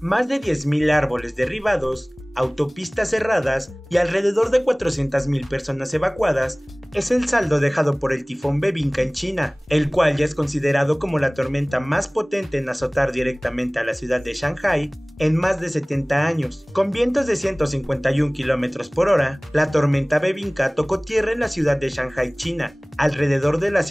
más de 10.000 árboles derribados, autopistas cerradas y alrededor de 400.000 personas evacuadas es el saldo dejado por el tifón Bebinca en China, el cual ya es considerado como la tormenta más potente en azotar directamente a la ciudad de Shanghai en más de 70 años. Con vientos de 151 km por hora, la tormenta Bebinca tocó tierra en la ciudad de Shanghai, China, alrededor de las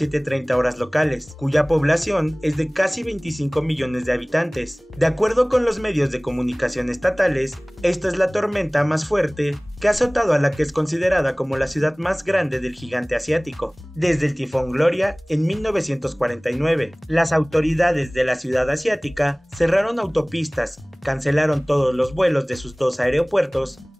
7.30 horas locales, cuya población es de casi 25 millones de habitantes. De acuerdo con los medios de comunicación estatales, esta es la tormenta más fuerte que ha azotado a la que es considerada como la ciudad más grande del gigante asiático, desde el tifón Gloria en 1949. Las autoridades de la ciudad asiática cerraron autopistas, cancelaron todos los vuelos de sus dos aeropuertos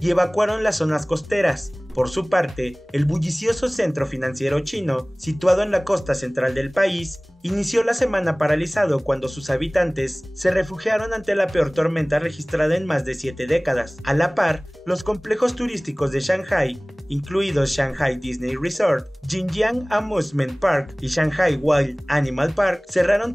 y evacuaron las zonas costeras. Por su parte, el bullicioso centro financiero chino, situado en la costa central del país, inició la semana paralizado cuando sus habitantes se refugiaron ante la peor tormenta registrada en más de siete décadas. A la par, los complejos turísticos de Shanghai, incluidos Shanghai Disney Resort, Jinjiang Amusement Park y Shanghai Wild Animal Park, cerraron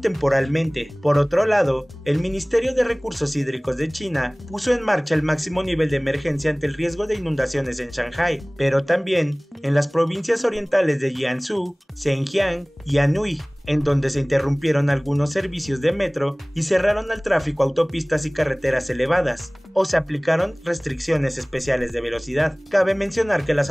temporalmente. Por otro lado, el Ministerio de Recursos Hídricos de China puso en marcha el máximo nivel de emergencia ante el riesgo de inundaciones en Shanghai, pero también en las provincias orientales de Jiangsu, Zhejiang y Anhui en donde se interrumpieron algunos servicios de metro y cerraron al tráfico autopistas y carreteras elevadas, o se aplicaron restricciones especiales de velocidad. Cabe mencionar que las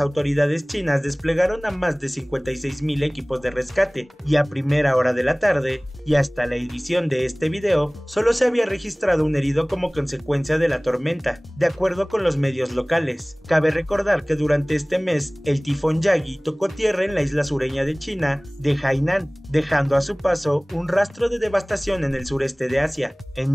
autoridades chinas desplegaron a más de 56.000 equipos de rescate y a primera hora de la tarde y hasta la edición de este video solo se había registrado un herido como consecuencia de la tormenta, de acuerdo con los medios locales. Cabe recordar que durante este mes el tifón Yagi tocó tierra en la isla sureña de China de Hainan, dejando a su paso un rastro de devastación en el sureste de Asia. En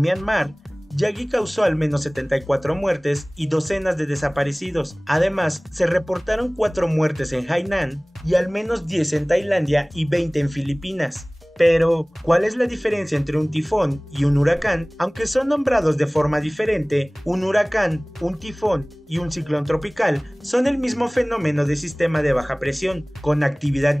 Myanmar, Yagi causó al menos 74 muertes y docenas de desaparecidos. Además, se reportaron 4 muertes en Hainan y al menos 10 en Tailandia y 20 en Filipinas. Pero, ¿cuál es la diferencia entre un tifón y un huracán? Aunque son nombrados de forma diferente, un huracán, un tifón y un ciclón tropical son el mismo fenómeno de sistema de baja presión, con actividad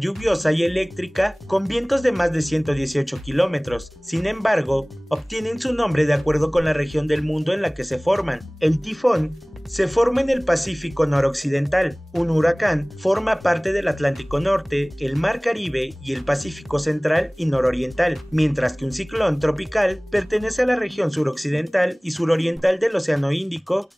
lluviosa y eléctrica, con vientos de más de 118 kilómetros. Sin embargo, obtienen su nombre de acuerdo con la región del mundo en la que se forman. El tifón se forma en el Pacífico noroccidental. Un huracán forma parte del Atlántico Norte, el Mar Caribe y el Pacífico Central Nororiental, mientras que un ciclón tropical pertenece a la región suroccidental y suroriental del Océano Índico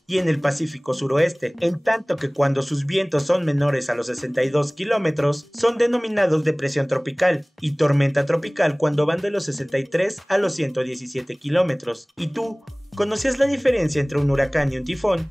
y en el Pacífico Suroeste, en tanto que cuando sus vientos son menores a los 62 kilómetros, son denominados depresión tropical y tormenta tropical cuando van de los 63 a los 117 kilómetros. ¿Y tú? ¿Conocías la diferencia entre un huracán y un tifón?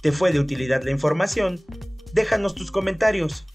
¿Te fue de utilidad la información? Déjanos tus comentarios.